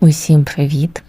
Усім привіт!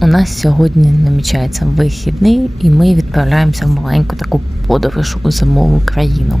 У нас сьогодні намічається вихідний, і ми відправляємося в маленьку таку подорож у зимову країну.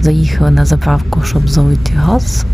Заїхали на заправку, щоб залити газ,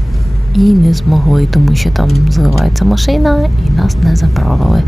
і не змогли, тому що там зливається машина і нас не заправили.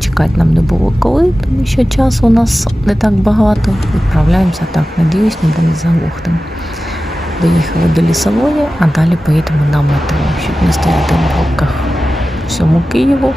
Чекати нам не було коли, тому що часу у нас не так багато. Відправляємося так, надіюсь, ніде не заглохнемо. Доїхали до лісової, а далі поїдемо на метро, щоб не стояти в пробках всьому Києву,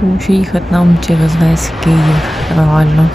тому що їхати нам через весь Київ реально.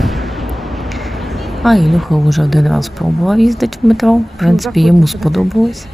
А Ілюха вже один раз пробував їздити в метро. В принципі, йому сподобалось.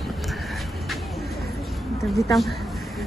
Тобі там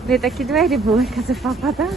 не такі двері були, казав папа, так?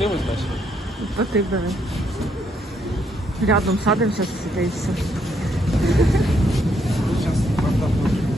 Ти візьмеш. То ти бери. Рядом садимося все. Зараз, правда,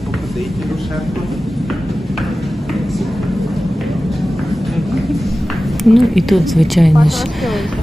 покрутить і рушенко. Ну і тут, звичайно ж,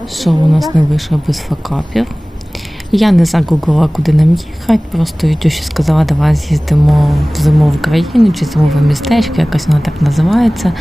що у нас не вийшло без факапів. Я не загуглила, куди нам їхати, просто Ютюші сказала, давай з'їздимо в зимову країну чи зимове містечко, якось воно так називається.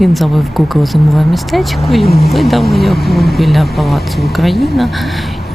Він завив Google зимове містечко, йому видали його біля Палацу Україна.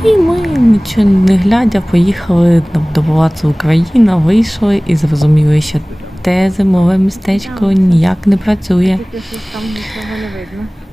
І ми, нічого не глядя, поїхали до Палацу Україна, вийшли і зрозуміли, що те зимове містечко ніяк не працює. Там нічого не видно.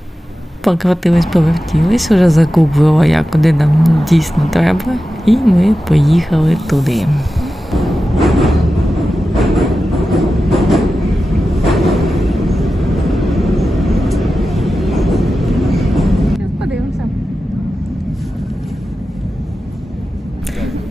Покрутились, повертілись, уже загуглила, як куди нам дійсно треба, і ми поїхали туди.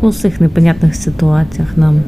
У всіх непонятних ситуаціях нам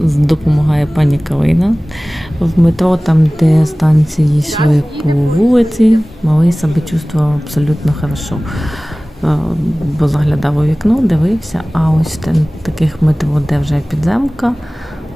допомагає пані Калина. В метро, там, де станції йшли по вулиці, малий себе чувствував абсолютно хорошо. Е, Бо заглядав у вікно, дивився, а ось там таких метро, де вже підземка,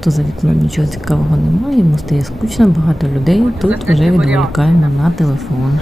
то за вікном нічого цікавого немає, йому стає скучно, багато людей. Тут вже відволікаємо на телефон.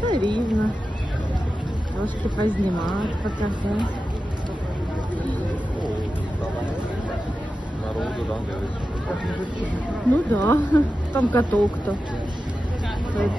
Це рівно. Трошки познімати, да, Ну да, там каток-то.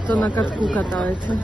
Хто на катку катається.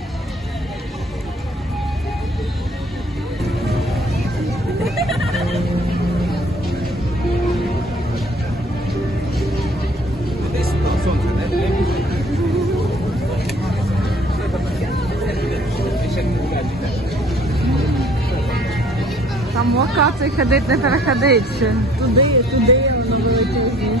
Там локації ходить, не переходить. Туди, туди, воно величезне.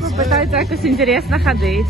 Ну, питається якось інтересно ходити.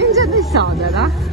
Він же не сяде, так?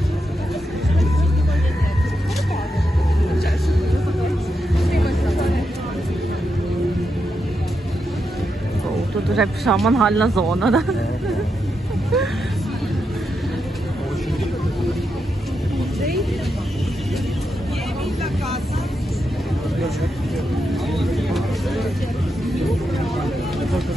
Тут вже пішла мангальна зона,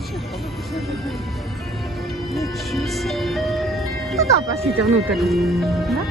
да? Ну да, пошлите внутрь. Да?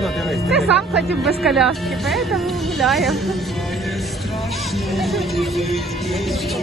Ну, дивись. Ты сам хотів без коляски, поэтому гуляем.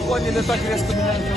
Коні не так різко міняються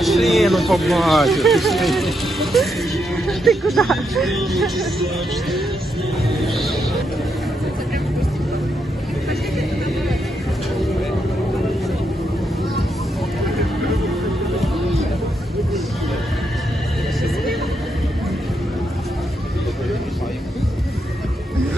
Машину побачив. Ти куди?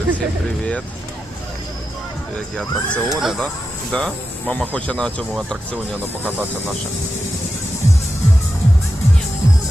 Всім привіт. Які атракціони, да? Да? Мама хоче на цьому атракціоні ну, покататися наше.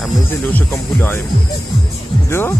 А ми з Ілюшиком гуляємо. Да?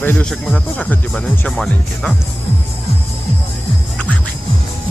Ви Ілюшик може теж хотів би, але він ще маленький, так? Да?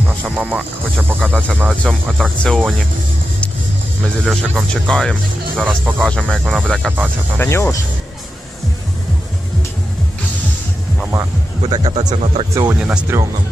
Наша мама хоче покататися на цьому атракціоні. Ми з Ілюшиком чекаємо. Зараз покажемо, як вона буде кататися там. Танюш! Мама буде кататися на атракціоні на стрьомному.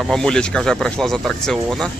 Наша мамулечка вже прийшла з атракціона.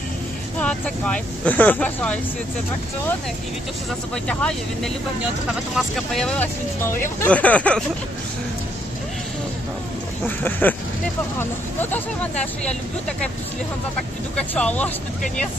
А, це кайф. Обожаю всі ці атракціони. І Вітю ще за собою тягаю, він не любить, в нього така от маска появилась, він з новим. Непогано. Ну навіть мене, що я люблю, таке після гонза так піду качало аж під кінець.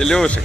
Ілюшик.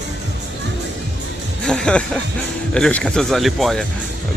Ілюшка тут заліпає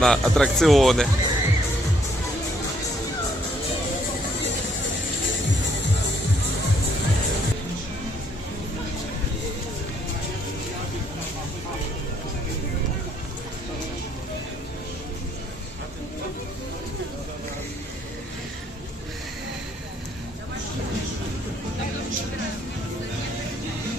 на атракціони.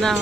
Да.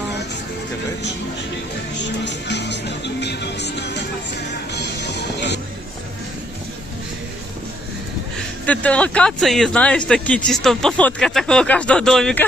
Тут локації, знаєш, такі чисто по фотках такого кожного домика.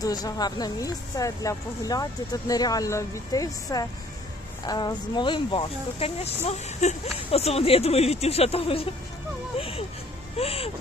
Дуже гарне місце для погуляти. Тут нереально обійти все. Е, З малим важко, звісно. Особливо, я думаю, Вітюша теж.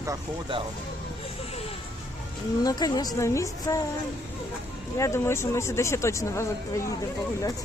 Поки ходить. Ну, звісно, місце. Я думаю, що ми сюди ще точно разок приїдемо погуляти.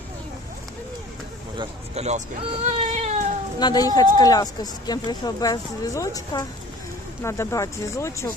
Може з коляскою. Надо їхати з коляскою, з ким приїхав без візочка. Треба брати візочок,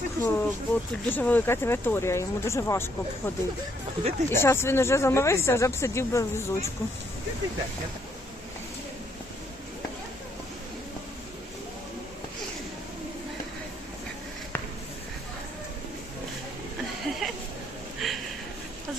бо тут дуже велика територія, йому дуже важко обходити. А куди ти І йдеш? зараз він вже заморився, вже б сидів би в візочку.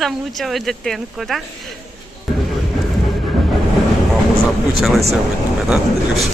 Замучили дитинку, так? Маму замучили сьогодні, ми, да, Ілюш?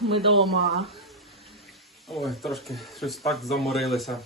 ми дома. Ой, трошки щось так заморилися.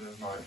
Не знаю.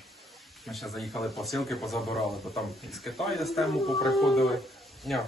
Ми ще заїхали посилки, позабирали, бо там з Китаю з тему поприходили. Ня.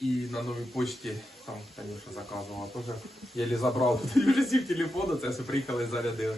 І на новій почті там Танюша заказувала теж. Єлі забрав. Тоді вже сів телефон, це все приїхали зарядили.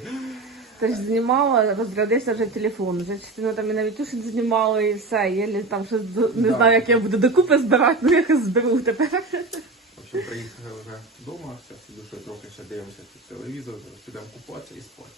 Ти ж знімала, розрядився вже телефон. Вже частину там і навіть ушить знімала і все. Єлі там щось не Да. знаю, як я буду докупи збирати, ну я зберу тепер. В общем, приїхали вже вдома, все сиду, що трохи ще дивимося тут телевізор, підемо купатися і спати.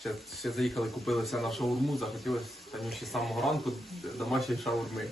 Ще, ще заїхали, купилися на шаурму, захотілося Танюші з самого ранку домашньої шаурми.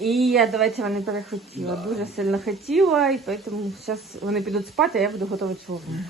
І я вечора не перехотіла. Да. Дуже сильно хотіла, і тому зараз вони підуть спати, а я буду готувати шаурму.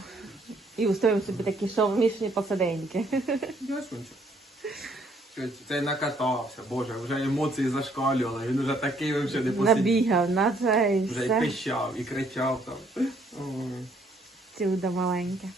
І устроїмо собі такі шаурмішні посиденьки. Ясунчик. Цей накатався, боже, вже емоції зашкалювали, він вже такий вже не посидів. Набігав на це і Вже і пищав, і кричав там. Ой. Чудо маленьке.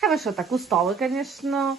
Хорошо, так устали, звісно.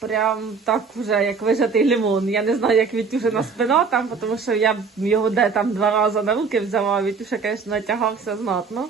Прям так вже як вижатий лимон. Я не знаю, як Вітюшина спина там, тому що я його де там два рази на руки взяла, Вітюша, звісно, натягався знатно.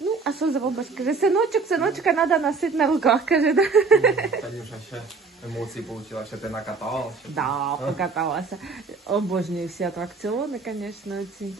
Ну, а що зробиш? Каже, синочок, синочка треба носити на руках, каже. Танюша ще емоції отримала, що ти накатала. Що ти- да покаталася. Обожнюю всі атракціони, звісно, ці.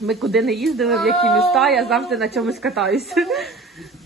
Ми куди не їздили, в які міста, я завжди на чомусь катаюся.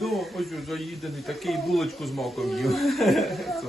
Да, ось він заїдений, такий булочку з маком їв.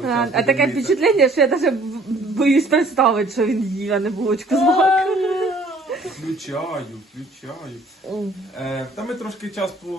А, а таке впечатлення, що я навіть боюсь представити, що він їв, а не булочку з маком. Включаю, включаю. Е, та ми трошки час по,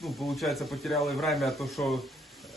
ну, виходить, потеряли время, то що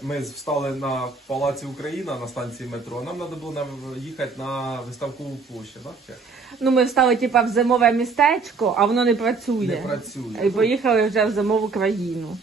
ми встали на Палаці Україна на станції метро. Нам треба було їхати на виставкову площу, так? Ну, ми встали типа в зимове містечко, а воно не працює. Не працює. І поїхали вже в зимову країну.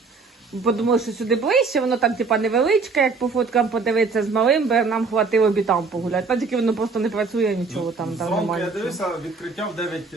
Подумали, що сюди ближче, воно там типа невеличке, як по фоткам подивитися з малим, бо нам хватило б і там погуляти. Та тільки воно просто не працює, нічого там, там Ну, Зранку немає. я дивився, відкриття в 9, е,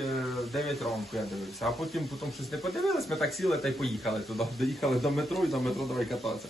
9 ранку я дивився, а потім, потім щось не подивились, ми так сіли та й поїхали туди. Доїхали до метро і на метро давай кататися.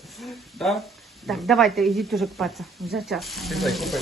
Так? Так, давайте, ідіть уже купатися. Вже час. Пішли, купи.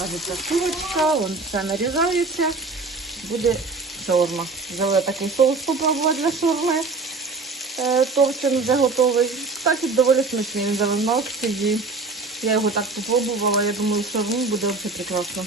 Важиться курочка, вон все нарізається. Буде шаурма. Взяли такий соус попробувати для шаурми. Е, Торчин вже готовий. Кстати, доволі смачний. Він завинок. Я його так попробувала, я думаю, що він буде взагалі прекрасно.